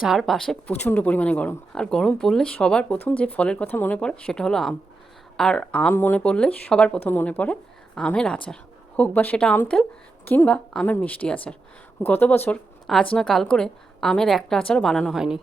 চারপাশে প্রচণ্ড পরিমাণে গরম। আর গরম পড়লে সবার প্রথম যে ফলের কথা মনে পড়ে সেটা হলো আম। আর আম মনে পড়লেই সবার প্রথম মনে পড়ে আমের আচার। হোক বা সেটা আম তেল কিংবা আমের মিষ্টি আচার। গত বছর আজ না কাল করে আমের একটা আচারও বানানো হয়নি।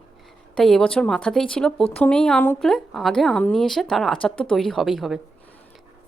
তাই এবছর মাথাতেই ছিল প্রথমেই আম উঠলে আগে আম নিয়ে এসে তার আচার তো তৈরি হবেই হবে।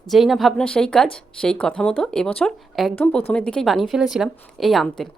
যেই না ভাবনা সেই কাজ, সেই কথা মতো এবছর একদম প্রথমের দিকেই বানিয়ে ফেলেছিলাম এই আম তেল।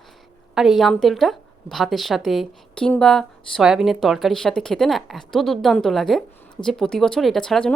আর এই আম তেলটা ভাতের সাথে কিংবা সয়াবিনের তরকারির সাথে খেতে না এত দুর্দান্ত লাগে যে প্রতি বছর এটা ছাড়া যেন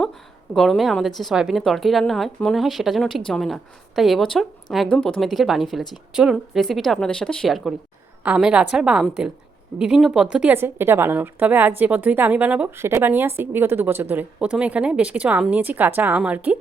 গরমে আমাদের যে সয়াবিনের তরকারি রান্না হয়, মনে হয় সেটা যেন ঠিক জমে না। তাই এবছর একদম প্রথমের দিকে বানিয়ে ফেলেছি। চলুন রেসিপিটা আপনাদের সাথে শেয়ার করি। আমের আচার বা আম তেল। বিভিন্ন পদ্ধতি আছে এটা বানানোর। তবে আজ যে পদ্ধতিতে আমি বানাবো, সেটাই বানিয়ে আসি বিগত দু বছর ধরে। প্রথমে এখানে বেশ কিছু আম নিয়েছি, কাঁচা আম আর কি।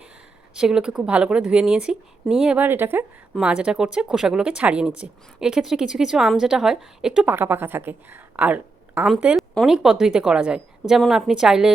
সেগুলোকে খুব ভালো করে ধুয়ে নিয়েছি। নিয়ে এবার এটাকে মা যেটা করছে খোসাগুলোকে ছাড়িয়ে নিচ্ছে। এক্ষেত্রে কিছু কিছু আম যেটা হয়, একটু পাকা পাকা থাকে। আর আম তেল অনেক পদ্ধতিতে করা যায়। যেমন আপনি চাইলে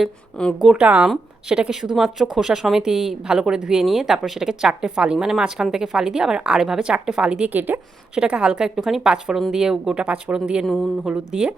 গোটা আম সেটাকে শুধুমাত্র খোসা সমেতই ভালো করে ধুয়ে নিয়ে তারপর সেটাকে চারটে ফালি মানে মাঝখান থেকে ফালি দিয়ে আবার আরেভাবে চারটে ফালি দিয়ে কেটে সেটাকে হালকা একটুখানি পাঁচফোড়ন দিয়ে, গোটা পাঁচফোড়ন দিয়ে, নুন, হলুদ দিয়ে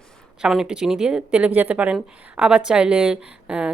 সামান্য একটু চিনি দিয়ে তেলে ভিজাতে পারেন। আবার চাইলে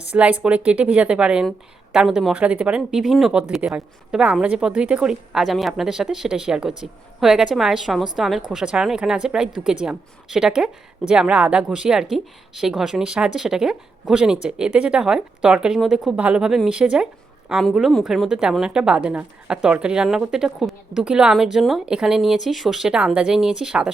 স্লাইস করে কেটে ভিজাতে পারেন। তার মধ্যে মশলা দিতে পারেন, বিভিন্ন পদ্ধতিতে হয়। তবে আমরা যে পদ্ধতিতে করি, আজ আমি আপনাদের সাথে সেটাই শেয়ার করছি। হয়ে গেছে মায়ের সমস্ত আমের খোসা ছাড়ানো, এখানে আছে প্রায় দু কেজি আম। সেটাকে যে আমরা আদা ঘষিয়ে আর কি, সেই ঘষণির সাহায্যে সেটাকে ঘষে নিচ্ছে। এতে যেটা হয়, তরকারির মধ্যে খুব ভালোভাবে মিশে যায়, আমগুলো মুখের মধ্যে তেমন একটা বাঁধে না। আর তরকারি রান্না করতে এটা খুব দু কিলো আমের জন্য এখানে নিয়েছি সর্ষেটা, আন্দাজেই নিয়েছি সাদা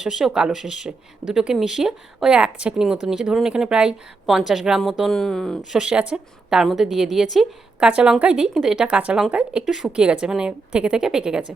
সর্ষে ও কালো সর্ষে। দুটোকে মিশিয়ে ওই এক ছাকনি মতন নিয়েছি। ধরুন এখানে প্রায় পঞ্চাশ গ্রাম মতন সর্ষে আছে, তার মধ্যে দিয়ে দিয়েছি কাঁচা লঙ্কাই দিই, কিন্তু এটা কাঁচা লঙ্কায় একটু শুকিয়ে গেছে মানে থেকে থেকে পেকে গেছে।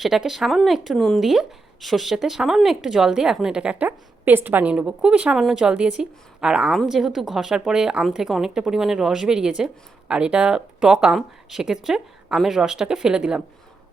সেটাকে সামান্য একটু নুন দিয়ে সর্ষেতে সামান্য একটু জল দিয়ে এখন এটাকে একটা পেস্ট বানিয়ে নেব। খুবই সামান্য জল দিয়েছি। আর আম যেহেতু ঘষার পরে আম থেকে অনেকটা পরিমাণে রস বেরিয়েছে, আর এটা টক আম, সেক্ষেত্রে আমের রসটাকে ফেলে দিলাম।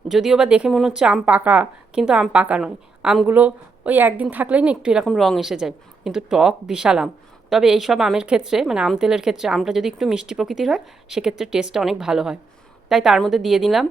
যদিও বা দেখে মনে হচ্ছে আম পাকা, কিন্তু আম পাকা নয়। আমগুলো ওই একদিন থাকলেই না একটু এরকম রং এসে যায়। কিন্তু টক বিশাল আম। তবে এই সব আমের ক্ষেত্রে মানে আম তেলের ক্ষেত্রে আমটা যদি একটু মিষ্টি প্রকৃতির হয়, সেক্ষেত্রে টেস্টটা অনেক ভালো হয়। তাই তার মধ্যে দিয়ে দিলাম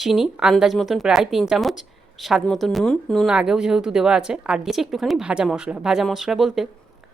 চিনি, আন্দাজ মতন প্রায় তিন চামচ, স্বাদ মতো নুন। নুন আগেও যেহেতু দেওয়া আছে, আর দিয়েছি একটুখানি ভাজা মশলা। ভাজা মশলা বলতে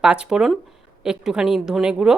পাঁচ ফোড়ন একটুখানি ধনে গুঁড়ো,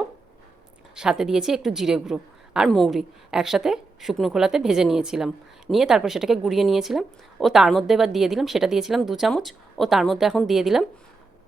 সাথে দিয়েছি একটু জিরে গুঁড়ো। আর মৌরি একসাথে শুকনো খোলাতে ভেজে নিয়েছিলাম। নিয়ে তারপর সেটাকে গুঁড়িয়ে নিয়েছিলাম। ও তার মধ্যে এবার দিয়ে দিলাম, সেটা দিয়েছিলাম দু চামচ। ও তার মধ্যে এখন দিয়ে দিলাম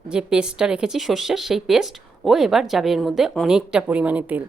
যে পেস্টটা রেখেছি সর্ষের, সেই পেস্ট ও এবার যাবে এর মধ্যে অনেকটা পরিমাণে তেল।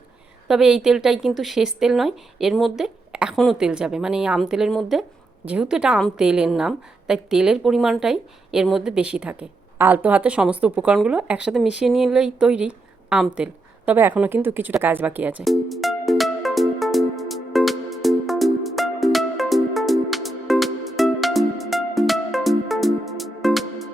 তবে এই তেলটাই কিন্তু শেষ তেল নয়, এর মধ্যে এখনও তেল যাবে। মানে এই আম তেলের মধ্যে, যেহেতু এটা আম তেলের নাম, তাই তেলের পরিমাণটাই এর মধ্যে বেশি থাকে। আলতো হাতে সমস্ত উপকরণগুলো একসাথে মিশিয়ে নিলেই তৈরি আম তেল। তবে এখনও কিন্তু কিছুটা কাজ বাকি আছে।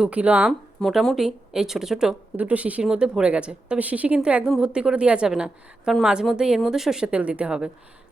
দু কিলো আম মোটামুটি এই ছোট ছোট দুটো শিশির মধ্যে ভরে গেছে। তবে শিশি কিন্তু একদম ভর্তি করে দেওয়া যাবে না, কারণ মাঝে মধ্যে এর মধ্যে সর্ষে তেল দিতে হবে।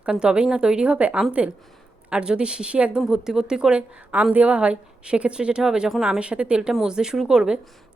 কারণ তবেই না তৈরি হবে আম তেল। আর যদি শিশি একদম ভর্তি ভর্তি করে আম দেওয়া হয়, সেক্ষেত্রে যেটা হবে, যখন আমের সাথে তেলটা মজতে শুরু করবে,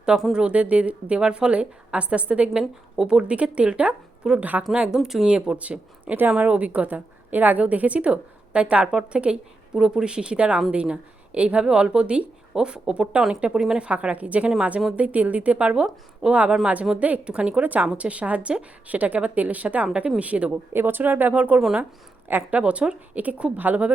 তখন রোদে দেওয়ার ফলে আস্তে আস্তে দেখবেন ওপর দিকে তেলটা পুরো ঢাকনা একদম চুঁইয়ে পড়ছে। এটা আমার অভিজ্ঞতা। এর আগেও দেখেছি তো, তাই তারপর থেকেই পুরোপুরি শিশিটার আম দিই না। এইভাবে অল্প দিই ও ওপরটা অনেকটা পরিমাণে ফাঁকা রাখি। যেখানে মাঝে মধ্যেই তেল দিতে পারব, ও আবার মাঝে মধ্যে একটুখানি করে চামচের সাহায্যে সেটাকে আবার তেলের সাথে আমটাকে মিশিয়ে দেবো। এবছর আর ব্যবহার করব না। একটা বছর একে খুব ভালোভাবে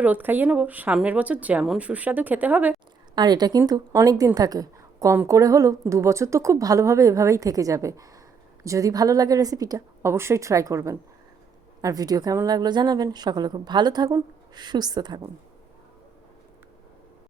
রোদ খাইয়ে নেব। সামনের বছর যেমন সুস্বাদু খেতে হবে। আর এটা কিন্তু অনেক দিন থাকে। কম করে হলেও দু বছর তো খুব ভালোভাবে এভাবেই থেকে যাবে। যদি ভালো লাগে রেসিপিটা, অবশ্যই ট্রাই করবেন। আর ভিডিও কেমন লাগল জানাবেন। সকলে খুব ভালো থাকুন, সুস্থ থাকুন।